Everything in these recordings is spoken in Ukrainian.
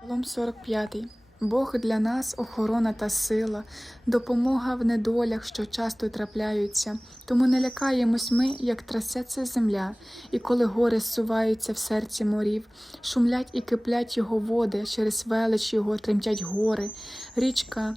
Псалом 45. Бог для нас охорона та сила, допомога в недолях, що часто трапляються. Тому не лякаємось ми, як трясеться земля, і коли гори зсуваються в серці морів, шумлять і киплять його води, через велич його тремтять гори, річка.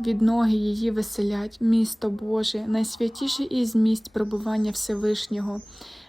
Від ноги її веселять, місто Боже, найсвятіший із місць пробування Всевишнього.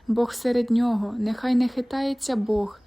Бог серед нього, нехай не хитається Бог,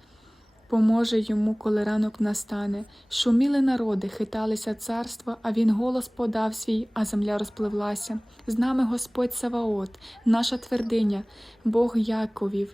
поможе йому, коли ранок настане. Шуміли народи, хиталися царства, а він голос подав свій, а земля розпливлася. З нами Господь Саваот, наша твердиня, Бог Яковів.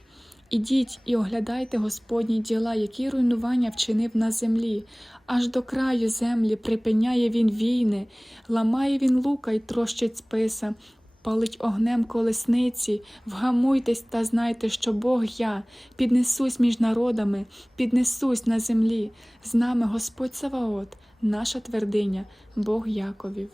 Ідіть і оглядайте Господні діла, які руйнування вчинив на землі. Аж до краю землі припиняє він війни, ламає він лука й трощить списа, палить огнем колесниці, вгамуйтесь та знайте, що Бог я, піднесусь між народами, піднесусь на землі. З нами Господь Саваот, наша твердиня, Бог Яковів.